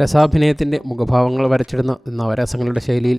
രസാഭിനയത്തിന്റെ മുഖഭാവങ്ങൾ വരച്ചിടുന്ന നവരസങ്ങളുടെ ശൈലിയിൽ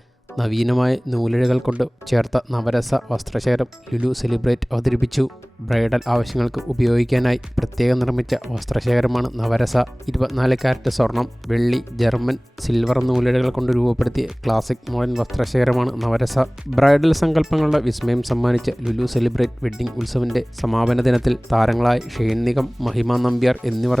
നവീനമായ നൂലിഴകൾ കൊണ്ട് ചേർത്ത നവരസ വസ്ത്രശേഖരം ലുലു സെലിബ്രേറ്റ് അവതരിപ്പിച്ചു. ബ്രൈഡൽ ആവശ്യങ്ങൾക്ക് ഉപയോഗിക്കാനായി പ്രത്യേകം നിർമ്മിച്ച വസ്ത്രശേഖരമാണ് നവരസ. ഇരുപത്തിനാല് കാരറ്റ് സ്വർണം വെള്ളി ജർമ്മൻ സിൽവർ നൂലിഴകൾ കൊണ്ട് രൂപപ്പെടുത്തിയ ക്ലാസിക് മോഡേൺ വസ്ത്രശേഖരമാണ് നവരസ. ബ്രൈഡൽ സങ്കല്പങ്ങളുടെ വിസ്മയം സമ്മാനിച്ച ലുലു സെലിബ്രേറ്റ് വെഡ്ഡിംഗ് ഉത്സവിന്റെ സമാപന ദിനത്തിൽ താരങ്ങളായ ഷെയ്ൻ നിഗം മഹിമ നമ്പ്യാർ എന്നിവർ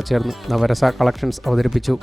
ചേർന്ന് നവരസ കളക്ഷൻസ് അവതരിപ്പിച്ചു.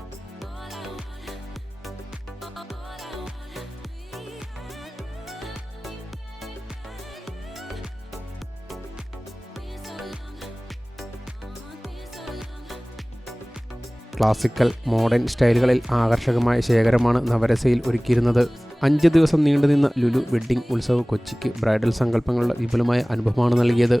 ക്ലാസിക്കൽ മോഡേൺ സ്റ്റൈലുകളിൽ ആകർഷകമായ ശേഖരമാണ് നവരസയിൽ ഒരുക്കിയിരുന്നത്. അഞ്ച് ദിവസം നീണ്ടുനിന്ന ലുലു വെഡ്ഡിംഗ് ഉത്സവ് കൊച്ചിക്ക് ബ്രൈഡൽ സങ്കല്പങ്ങളുടെ വിപുലമായ അനുഭവമാണ് നൽകിയത്.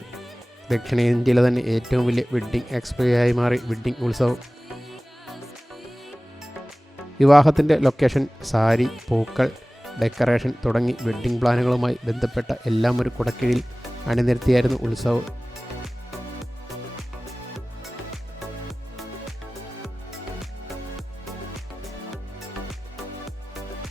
ദക്ഷിണേന്ത്യയിലെ തന്നെ ഏറ്റവും വലിയ വെഡ്ഡിംഗ് എക്സ്പോയായി മാറി വെഡ്ഡിംഗ് ഉത്സവം. വിവാഹത്തിന്റെ ലൊക്കേഷൻ സാരി പൂക്കൾ ഡെക്കറേഷൻ തുടങ്ങി വെഡ്ഡിംഗ് പ്ലാനുകളുമായി ബന്ധപ്പെട്ട എല്ലാം ഒരു കുടക്കീഴിൽ അണിനിരത്തിയായിരുന്നു ഉത്സവം.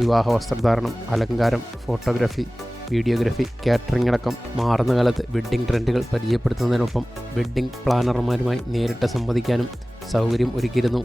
വിവാഹ വസ്ത്രധാരണം അലങ്കാരം ഫോട്ടോഗ്രാഫി വീഡിയോഗ്രാഫി കാറ്ററിംഗ് അടക്കം മാറുന്ന കാലത്ത് വെഡ്ഡിംഗ് ട്രെൻഡുകൾ പരിചയപ്പെടുത്തുന്നതിനൊപ്പം വെഡ്ഡിംഗ് പ്ലാനർമാരുമായി നേരിട്ട് സംവദിക്കാനും സൗകര്യം ഒരുക്കിയിരുന്നു.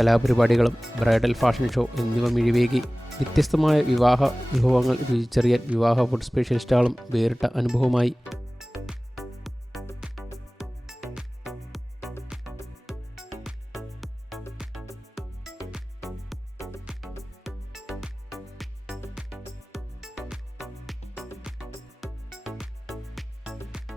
കലാപരിപാടികളും ബ്രൈഡൽ ഫാഷൻ ഷോ എന്നിവ മിഴിവേകി. വ്യത്യസ്തമായ വിവാഹ വിഭവങ്ങൾ രുചിച്ചറിയാൻ വിവാഹ ഫുഡ് സ്പെഷ്യലിസ്റ്റുകളും വേറിട്ട അനുഭവമായി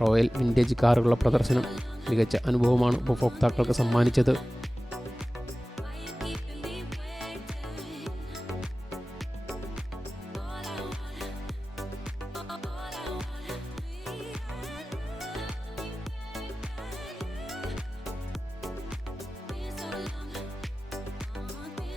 റോയൽ വിന്റേജ് കാറുകളുടെ പ്രദർശനം മികച്ച അനുഭവമാണ് ഉപഭോക്താക്കൾക്ക് സമ്മാനിച്ചത്.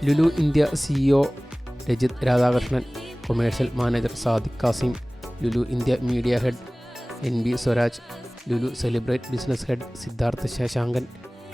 Lulu India CEO Rajith Radhakrishnan commercial manager Sadiq Kasim Lulu India media head N B Swaraj Lulu celebrate business head Siddhartha Sasankan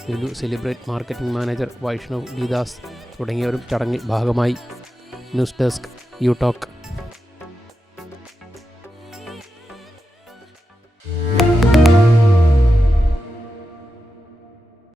Lulu celebrate marketing manager Vaishnav Bidas തുടങ്ങിയവരും ചടങ്ങിൽ ഭാഗമായി. News desk U talk.